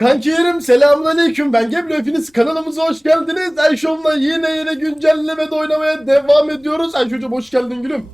Kankilerim selamünaleyküm ben Geblo hepiniz kanalımıza hoş geldiniz. Ayşom'la yine yine güncellemede oynamaya devam ediyoruz. Ayşo'cum hoş geldin gülüm.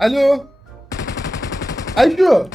Alo. Ayşo.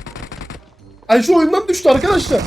Ayşo oyundan düştü arkadaşlar.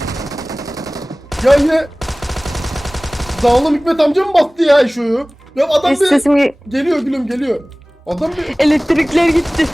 Ya yine Dağılım Hikmet amca mı bastı ya Ayşo'yu? Ya adam bir Sesim ge- geliyor gülüm geliyor. Adam bir elektrikler gitti.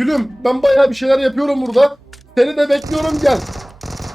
Gülüm ben bayağı bir şeyler yapıyorum burada. Seni de bekliyorum gel.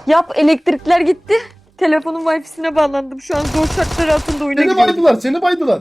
Yap elektrikler gitti. Telefonun wifi'sine bağlandım. Şu an zor şartlar altında oyuna Seni giriyorum. baydılar seni baydılar.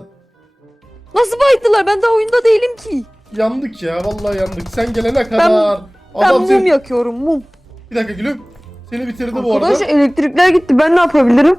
Nasıl baydılar? Ben daha oyunda değilim ki. Yandık ya vallahi yandık. Sen gelene kadar. Ben Adam mum seni... yakıyorum mum. Bir dakika gülüm. Seni bitirdi bu Arkadaş arada. elektrikler gitti. Ben ne yapabilirim?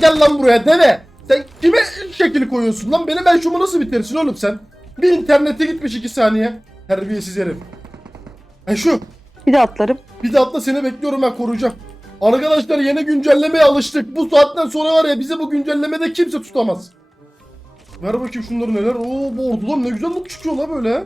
Gel lan buraya deve. Sen kime şekil koyuyorsun lan? Beni ben şumu nasıl bitirsin oğlum sen? Bir internete gitmiş iki saniye. Terbiyesiz herif. Ha şu. Bir de atlarım. Bir de atla seni bekliyorum ben koruyacağım. Arkadaşlar yeni güncellemeye alıştık. Bu saatten sonra var ya bizi bu güncellemede kimse tutamaz. Ver bakayım şunları neler. Oo bu ordudan ne güzel çıkıyor la böyle.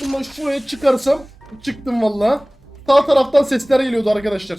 Bundan şuraya çıkarsam çıktım valla. Sağ taraftan sesler geliyordu arkadaşlar.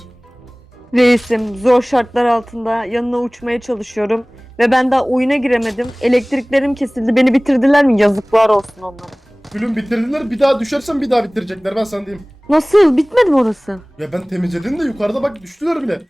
Reisim zor şartlar altında yanına uçmaya çalışıyorum. Ve ben daha oyuna giremedim. Elektriklerim kesildi. Beni bitirdiler mi? Yazıklar olsun onlara. Gülüm bitirdiler. Bir daha düşersem bir daha bitirecekler ben sana diyeyim. Nasıl? Bitmedi mi orası? Ya ben temizledim de yukarıda bak düştüler bile.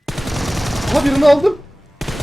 Aha birini aldım.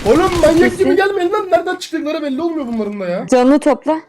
Oğlum manyak gibi gelmeyin lan. Nereden çıktıkları belli olmuyor bunların da ya. Canını topla.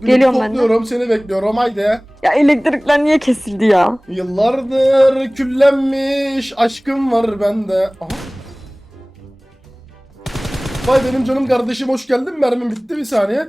Gülüm, Geliyorum ben de. Topluyorum seni bekliyorum haydi. Ya elektrikler niye kesildi ya? Yıllardır küllenmiş aşkım var bende. Aha. Vay benim canım kardeşim hoş geldin. Mermim bitti bir saniye.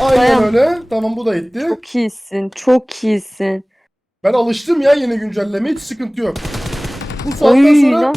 Aynen Dayan. öyle. Tamam bu da gitti. Çok iyisin. Çok iyisin. Ben alıştım ya yeni güncellemeye hiç sıkıntı yok. Bu saatten Oy sonra lan.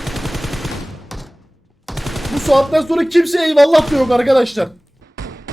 bu saatten sonra kimse eyvallah da yok arkadaşlar.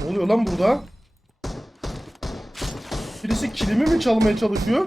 Ne oluyor lan burada? Birisi kilimi mi çalmaya çalışıyor?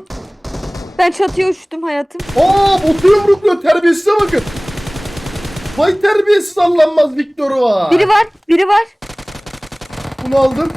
Ben çatıya uçtum hayatım. Aa botu yumrukluyor terbiyesize bakın. Vay terbiyesiz allanmaz Victor'u var. Biri var. Biri var. Bunu aldım.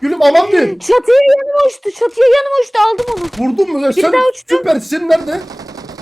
Gülüm aman diyeyim. Çatıya yanıma uçtu. Çatıya yanıma uçtu. Aldım onu. Vurdun mu? Sen daha uçtu. süpersin. Nerede?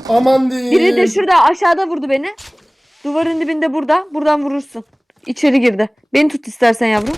Aman diyeyim. Biri de şurada aşağıda vurdu beni. Duvarın dibinde burada. Buradan vurursun. İçeri girdi. Beni tut istersen yavrum.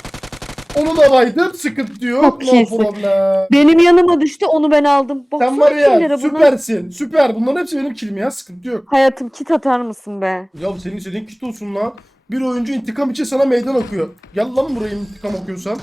Onu da baydım. Sıkıntı yok. Çok No iyisin. problem. Benim yanıma düştü. Onu ben aldım. Baksana Sen var ya killere buna. süpersin. Süper. Bunların hepsi benim kilim ya. Sıkıntı yok. Hayatım kit atar mısın be? Ya senin istediğin kit olsun lan. Bir oyuncu intikam için sana meydan okuyor. Gel lan buraya intikam okuyorsan.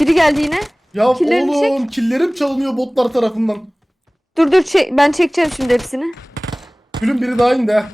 Biri geldi yine. Ya Killerini oğlum killerim çalınıyor botlar tarafından. Dur dur çek. Ben çekeceğim şimdi hepsini. Gülüm biri daha indi ha.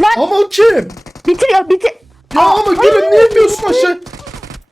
Lan! Ama o kim? Bitir ya bitir. Ya ama gülüm niye yapıyorsun aşağı?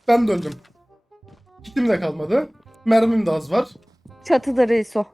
Ben de öldüm. Kitim de kalmadı. Mermim de az var. Çatıda reis o.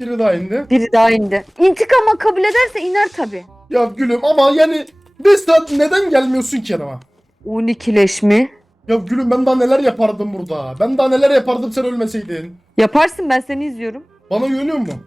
Biri daha indi. Biri daha indi. İntikama kabul ederse iner tabi. Ya gülüm ama yani 5 saat neden gelmiyorsun ki yanıma? 12 leş mi? Ya gülüm ben daha neler yapardım burada. Ben daha neler yapardım sen ölmeseydin. Yaparsın ben seni izliyorum. Bana güveniyor musun?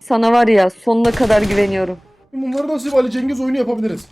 Sana var ya sonuna kadar güveniyorum. Bunları nasıl bir Ali Cengiz oyunu yapabiliriz?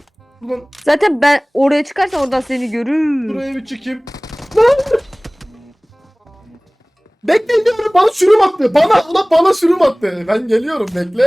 Buradan Zaten ben oraya çıkarsam oradan seni görür. buraya bir çıkayım. Lan! Bekle diyorum bana sürüm attı. Bana ulan bana sürüm attı. Ben geliyorum bekle.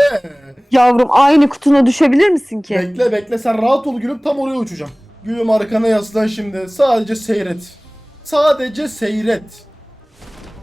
Yavrum aynı kutuna düşebilir misin ki? Bekle bekle sen rahat ol gülüm tam oraya uçacağım. Gülüm arkana yaslan şimdi. Sadece seyret. Sadece seyret.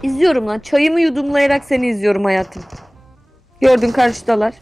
İzliyorum lan. Çayımı yudumlayarak seni izliyorum hayatım. Gördün karşıdalar.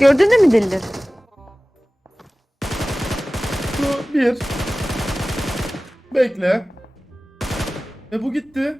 Gördün de mi delileri? Bir. Bekle. E bu gitti.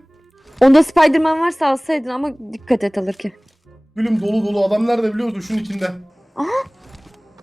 Onda Spiderman varsa alsaydın ama dikkat et alırken. Gülüm dolu dolu adam nerede biliyor musun? Şunun içinde.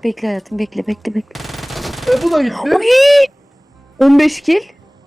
Bekle hayatım bekle bekle bekle. E bu da gitti. 15 kill.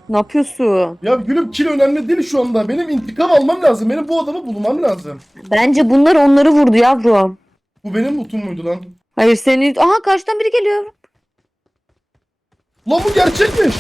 Ne yapıyorsun? Ya gülüm kill önemli değil şu anda. Benim intikam almam lazım. Benim bu adamı bulmam lazım. Bence bunlar onları vurdu yavrum. Bu benim mutum muydu lan? Hayır seni... Aha karşıdan biri geliyor. Lan bu gerçekmiş.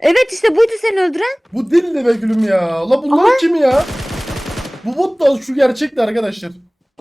Evet işte buydu seni öldüren. Bu değil de be gülüm ya. La bunlar kim ya? Bu bot da şu gerçekti arkadaşlar.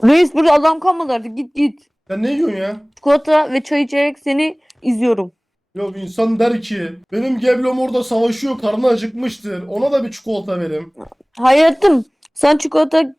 Reis burada adam kalmadı artık git git. Sen ne yiyorsun ya? Çikolata ve çay içerek seni izliyorum. Ya insan der ki benim Geblom orada savaşıyor karnı acıkmıştır. Ona da bir çikolata verim. Hayatım sen çikolata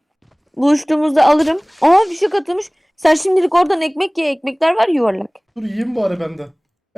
buluştuğumuzda alırım. Aa bir şey katılmış. Sen şimdilik oradan ekmek ye. Ekmekler var yuvarlak. Dur yiyeyim bari ben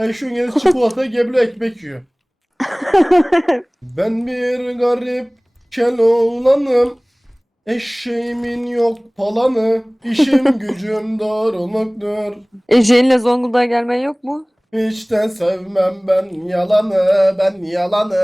E şu yine çikolata Geblo ekmek yiyor. ben bir garip Keloğlanım. Eşeğimin yok palanı. İşim gücüm doğruluktur. Ece'ninle Zonguldak'a gelmen yok mu? Hiç de sevmem ben yalanı. Ben yalanı.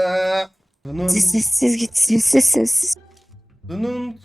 Dının, Sessiz git sessiz sessiz. dının,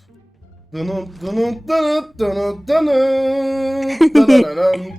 dının, dının, dının, dının, dının, dının.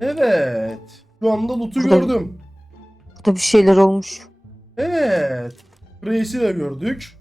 Evet. Şu anda loot'u Burada- gördüm. Burada bir şeyler olmuş. Evet. Reis'i de gördük.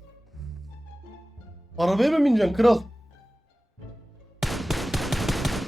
Arabaya mı bineceksin kral?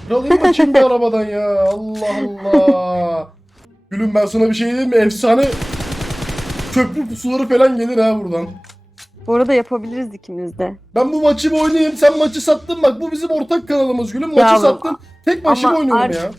Kral in bakayım bir arabadan ya. Allah Allah. Gülüm ben sana bir şey diyeyim mi? Efsane köprü pusuları falan gelir ha buradan. Bu arada yapabiliriz ikimiz de. Ben bu maçı bir oynayayım. Sen maçı sattın bak. Bu bizim ortak kanalımız gülüm. Maçı Yavrum, sattın. Tek başıma ama oynuyorum ar- ya.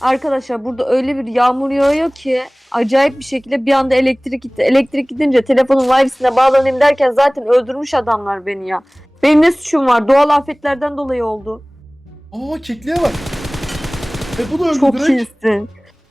Arkadaşlar burada öyle bir yağmur yağıyor ki acayip bir şekilde bir anda elektrik gitti. Elektrik gidince telefonun wifi'sine bağlanayım derken zaten öldürmüş adamlar beni ya. Benim ne suçum var? Doğal afetlerden dolayı oldu. Aa kekliğe bak. E bu da öldü Çok direkt. iyisin.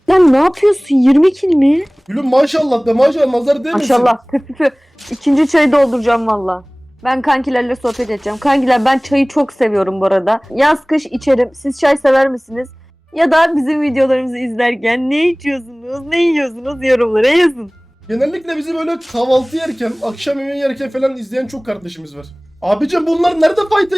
Lan ne yapıyorsun? 20 kill mi? Gülüm maşallah de maşallah nazar değmesin. Maşallah. Pü pü pü. İkinci çayı dolduracağım valla. Ben kankilerle sohbet edeceğim. Kankiler ben çayı çok seviyorum bu arada. Yaz kış içerim. Siz çay sever misiniz? Ya da bizim videolarımızı izlerken ne içiyorsunuz, ne yiyorsunuz yorumlara yazın. Genellikle bizi böyle kahvaltı yerken, akşam yemeği yerken falan izleyen çok kardeşimiz var. Abicim bunlar nerede fight'a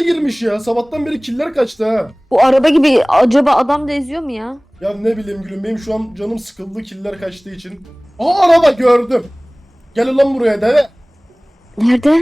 girmiş ya? Sabahtan beri killer kaçtı ha. Bu araba gibi acaba adam da eziyor mu ya? Ya ne bileyim gülüm benim şu an canım sıkıldı killer kaçtığı için. Aa araba gördüm. Gel lan buraya deve. Nerede?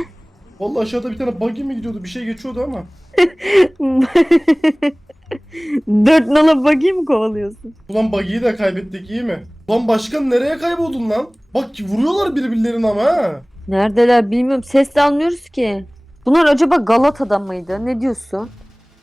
Vallahi aşağıda bir tane buggy mi gidiyordu bir şey geçiyordu ama. Dört nala bakayım mı kovalıyorsun? Ulan buggy'yi de kaybettik iyi mi? Lan başkan nereye kayboldun lan? Bak vuruyorlar birbirlerine ama ha. Neredeler bilmiyorum. Ses de almıyoruz ki. Bunlar acaba Galata'da mıydı? Ne diyorsun?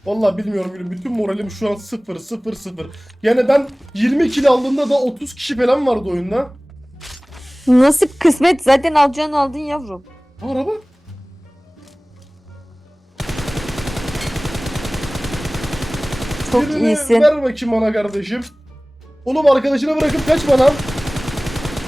Vallahi bilmiyorum gülüm. Bütün moralim şu an 0 0 0. Yani ben 20 kill aldığımda da 30 kişi falan vardı oyunda. Nasip kısmet zaten alacağını aldın yavrum. Araba. Çok Birini iyisin. Ver bakayım bana kardeşim. Oğlum arkadaşına bırakıp kaçma lan.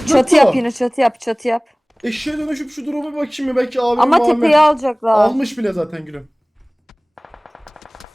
Çatı yap yine çatı yap çatı yap. Eşeğe dönüşüp şu duruma bakayım mı? Belki abim Ama Muhammed tepeyi alacaklar. almış bile zaten gülüm.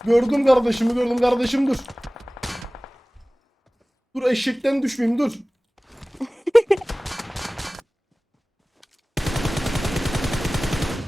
Gördüm kardeşimi gördüm kardeşim dur. Dur eşekten düşmeyeyim dur.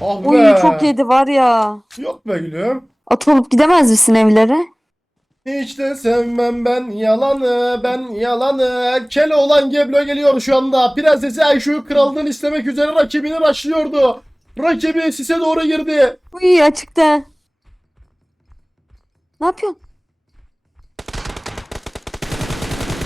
ah be. Uy çok yedi var ya. Yok be gülüm. At olup gidemez misin evlere? Hiç de sevmem ben yalanı, ben yalanı. Keloğlan Geblo geliyor şu anda. Prensesi Ayşe'yi kralından istemek üzere rakibini raşlıyordu. Rakibi sise doğru girdi. Uy açıkta. Ne yapıyorsun?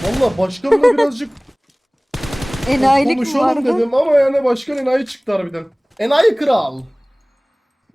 Valla başkanla birazcık Enayilik mi konuşalım vardı? dedim ama yani başkan enayi çıktı harbiden. Enayi kral.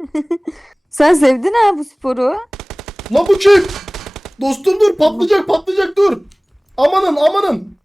Sen sevdin ha bu sporu. Lan bu kim? Dostum dur patlayacak patlayacak dur. Amanın amanın.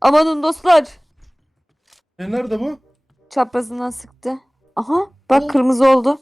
Amanın dostlar. E nerede bu? Çaprazından sıktı. Aha bak Oo. kırmızı oldu.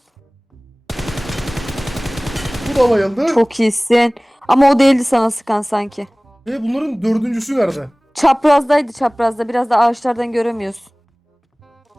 Bu da bayıldı. Çok iyisin. Ama o değildi sana sıkan sanki. E bunların dördüncüsü nerede? Çaprazdaydı çaprazda. Biraz da ağaçlardan göremiyorsun.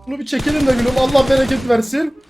Bunu bir çekelim de gülüm. Allah bereket versin.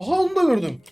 Aha onu da gördüm.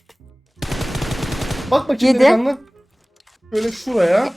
Bak bakayım Yedi. delikanlı. Böyle şuraya.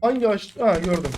Hangi ağaç? Ha gördüm.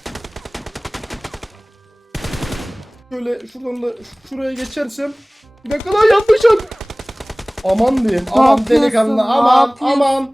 Şöyle şuradan da şuraya geçersem. Bir dakika lan yanlışım. Aman diyeyim. Aman yapıyorsun, delikanlı. ne Aman yapıyorsun? aman.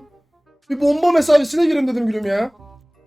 Bir bomba mesafesine girin dedim gülüm ya.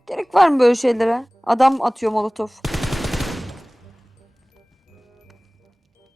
Gerek var mı böyle şeylere? Adam atıyor molotof.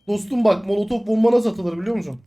Dostum bak molotof bomba nasıl atılır biliyor musun?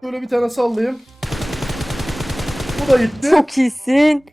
Şöyle bir tane sallayayım. Bu da gitti. Çok iyisin.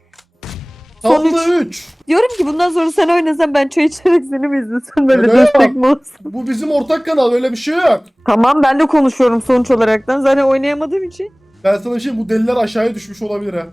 son. Kaldı 3. Diyorum ki bundan sonra sen oynasan ben çay içerek seni mi izlesem böyle Öyle destek mi olsun? Bu bizim ortak kanal öyle bir şey yok. Tamam ben de konuşuyorum sonuç olaraktan. Zaten oynayamadığım için. Ben sana bir şey bu deliler aşağıya düşmüş olabilir ha.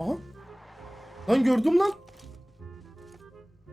Aha. Lan gördüm lan.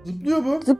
Zıplıyor bu. Zıp.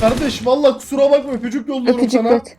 Kardeş vallahi kusura bakma öpücük yolluyorum Öpücük sana. et.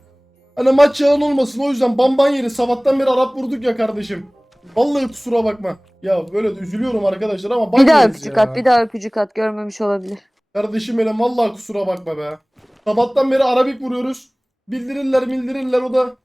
Hani maç yalan olmasın o yüzden bamban yeri sabahtan beri Arap vurduk ya kardeşim. Vallahi kusura bakma. Ya böyle de üzülüyorum arkadaşlar ama Bir daha öpücük ya. at, bir daha öpücük at. Görmemiş olabilir. Kardeşim benim vallahi kusura bakma be. Sabahtan beri Arabik vuruyoruz. Bildirirler bildirirler o da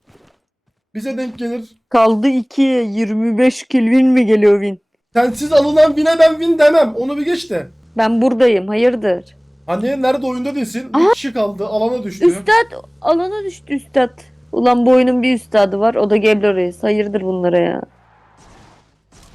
bize denk gelir. Kaldı 2. 25 kill win mi geliyor win? Sensiz alınan win'e ben win demem. Onu bir geç de. Ben buradayım. Hayırdır? Hani nerede oyunda değilsin? Bir kişi kaldı. Alana düştü. Üstad alana düştü üstad. Ulan bu oyunun bir üstadı var. O da Geblo Reis. Hayırdır bunlara ya.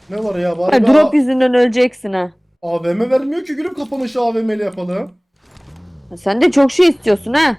Ne var ya? Bari bir drop yüzünden öleceksin ha. AVM vermiyor ki gülüm kapanışı AVM'li yapalım. Ha, Sen de çok şey istiyorsun ha.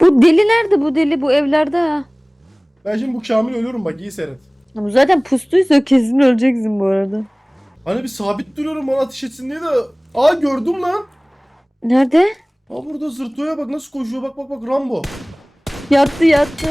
Bu deli nerede bu deli? Bu evlerde ha. Ben şimdi bu Kamil ölüyorum bak iyi seyret. Bu zaten pustuysa kesin öleceksin bu arada. Hani bir sabit duruyorum bana ateş etsin diye de. Aa gördüm lan. Nerede? Aa burada zırtoya bak nasıl koşuyor bak bak bak Rambo. Yattı yattı.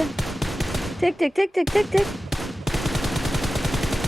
Tek tek tek tek tek tek.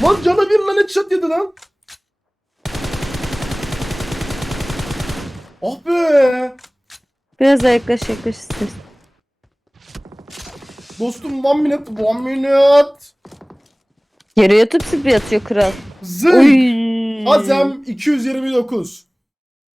Lan cana bir lan headshot yedi lan. Ah be. Biraz daha yaklaş yaklaş istersen. Dostum one minute one minute. Yere yatıp sprey atıyor kral. Zınk. Uy. Azem 229.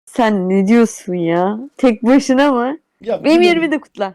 Sen ne diyorsun ya? Tek başına mı? Ya, Benim bilmiyorum. yerimi de kutla.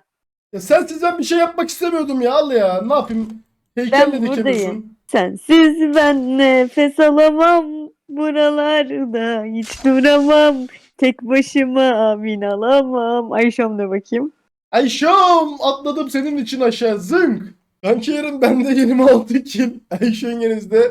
Ya sensiz ben bir şey yapmak istemiyordum ya al ya. Ne yapayım? Heykelle Ben dikemiyorsun. buradayım. Sensiz ben nefes alamam. Buralarda hiç duramam. Tek başıma amin alamam. Ayşem de bakayım. Ayşem atladım senin için aşağı zınk. Kanki yerim bende 26 kill. Ayşen yenizde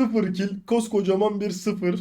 0 kill. Koskocaman bir 0.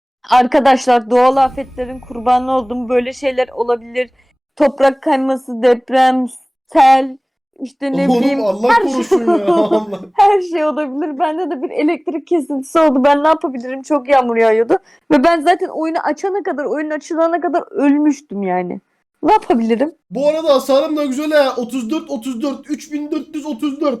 Arkadaşlar doğal afetlerin kurbanı oldum. Böyle şeyler olabilir. Toprak kayması, deprem, sel, işte ne bileyim Oğlum Allah her şey- ya Allah. her şey olabilir. Bende de bir elektrik kesintisi oldu. Ben ne yapabilirim? Çok yağmur yağıyordu. Ve ben zaten oyunu açana kadar, oyun açılana kadar ölmüştüm yani. Ne yapabilirim? Bu arada hasarım da güzel ha. 34 34 3434.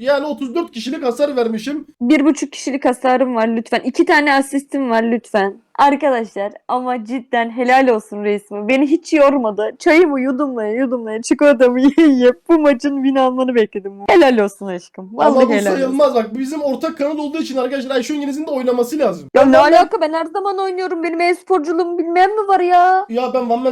Yani 34 kişilik hasar vermişim. Bir buçuk kişilik hasarım var lütfen. İki tane asistim var lütfen. Arkadaşlar ama cidden helal olsun resmi. Beni hiç yormadı. Çayımı yudumlaya yudumlaya çikolatamı yiye yiye bu maçın win almanı bekledim. Helal olsun aşkım. Vallahi Ama bu helal olsun. sayılmaz bak. Bizim ortak kanal olduğu için arkadaşlar Ayşen Yeniz'in de oynaması lazım. Ya ne ben- alaka ben her zaman oynuyorum. Benim e-sporculuğumu bilmeyen mi var ya? Ya ben One Man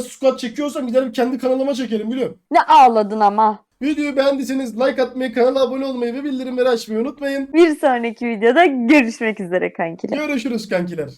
Squad çekiyorsam giderim kendi kanalıma çekerim biliyorum. Ne ağladın ama. Videoyu beğendiyseniz like atmayı, kanala abone olmayı ve bildirimleri açmayı unutmayın. Bir sonraki videoda görüşmek üzere kankiler. Görüşürüz kankiler.